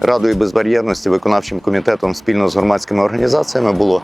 Радою безбар'єрності виконавчим комітетом спільно з громадськими організаціями було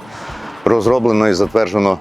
розроблено і затверджено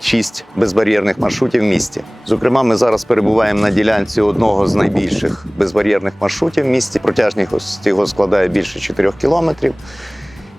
шість безбар'єрних маршрутів в місті. Зокрема, ми зараз перебуваємо на ділянці одного з найбільших безбар'єрних маршрутів в місті. Протяжність його складає більше 4 кілометрів.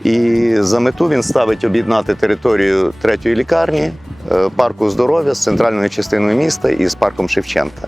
І за мету він ставить об'єднати територію третьої лікарні, е, парку здоров'я з центральною частиною міста і з парком Шевченка.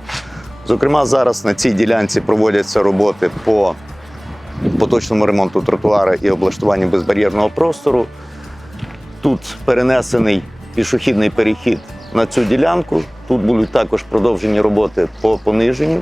Зокрема, зараз на цій ділянці проводяться роботи по поточному ремонту тротуара і облаштуванню безбар'єрного простору. Тут перенесений пішохідний перехід на цю ділянку. Тут будуть також продовжені роботи по пониженню,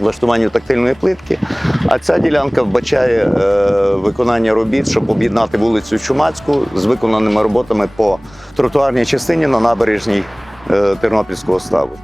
влаштуванню тактильної плитки. А ця ділянка вбачає е, виконання робіт, щоб об'єднати вулицю Чумацьку з виконаними роботами по тротуарній частині на набережній е, Тернопільського ставу.